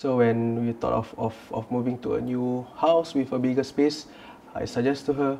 So when we thought of, of, of moving to a new house with a bigger space, I suggest to her,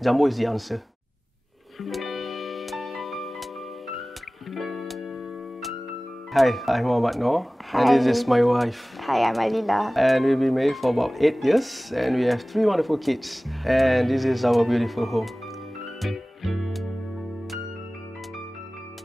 Jumbo is the answer. Hi, I'm Muhammad Noor, and this is my wife. Hi, I'm Alila. And we've been married for about eight years, and we have three wonderful kids. And this is our beautiful home.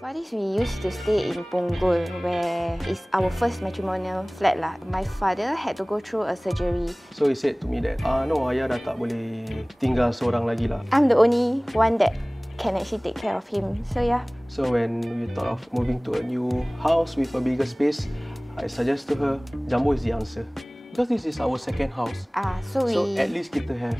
For this, we used to stay in Punggol, where it's our first matrimonial flat lah. My father had to go through a surgery. So he said to me that, ah no, ayah dah tak boleh tinggal seorang lagi lah. I'm the only one that can actually take care of him. So yeah. So when we thought of moving to a new house with a bigger space, I suggest to her, Jumbo is the answer. Because this is our second house. Ah, so we So at least kita have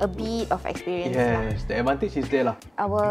a bit of experience lah. Yes, the advantage is there lah. Our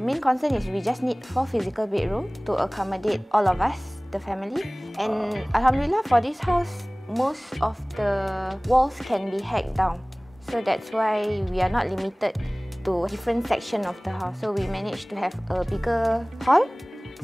main concern is we just need four physical bedroom to accommodate all of us, the family. And alhamdulillah for this house, most of the walls can be hacked down. So that's why we are not limited to different section of the house. So we managed to have a bigger hall,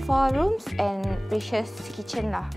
four rooms and spacious kitchen lah.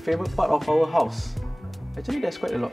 Favorite part of our house? Actually, there's quite a lot.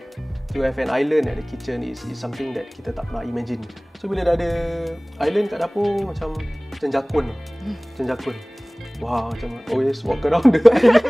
To have an island at the kitchen is, is something that kita tak pernah imagine. So bila dah ada island kat dapur macam macam jakun. Macam jakun. Wow, macam always walk around the island.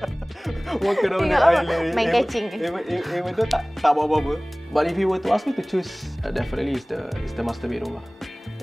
walk around the island. Main catching. Even, even, even though tak tak bawa apa-apa. But if you were to ask me to choose, uh, definitely is the is the master bedroom lah.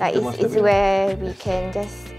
Like The it's, it's bedroom. where we can just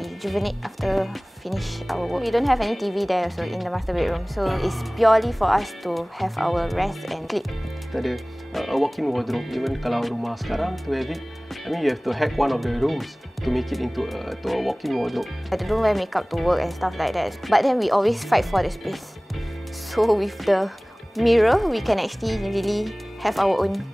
rejuvenate after finish our work. We don't have any TV there also in the master bedroom. So it's purely for us to have our rest and sleep. Kita ada uh, a walk-in wardrobe. Even kalau rumah sekarang to have it, I mean you have to hack one of the rooms to make it into a to a walk-in wardrobe. I don't wear makeup to work and stuff like that. But then we always fight for the space. So with the mirror, we can actually really have our own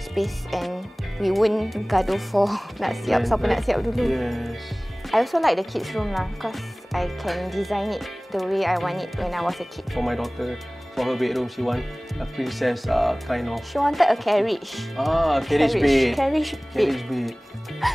space and we won't gaduh for nak siap, siapa nak siap dulu. Yes. I also like the kids room lah because I can design it the way I want it when I was a kid. For my daughter, for her bedroom, she want a princess uh, kind of She wanted a carriage. ah carriage, bed. Carriage bed. Carriage bed.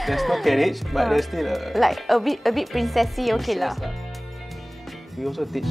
There's no carriage, but Ah. there's still a Like a bit a bit princessy okay lah. princess We also teach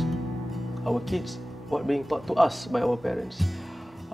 our kids what being taught to us by our parents.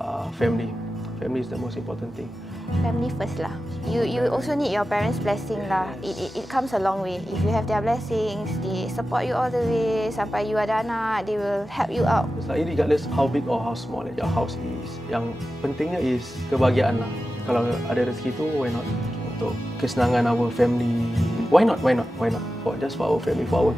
Uh, family. Family is the most important thing. Family first lah. You you also need your parents' blessing lah. It, it it comes a long way. If you have their blessings, they support you all the way sampai you ada anak, they will help you out. It's like regardless how big or how small your house is, yang pentingnya is kebahagiaan lah. Kalau ada rezeki tu, why not? Untuk kesenangan our family. Why not? Why not? Why not? For just for our family, for our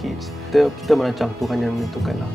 kids. Kita kita merancang Tuhan yang menentukan lah.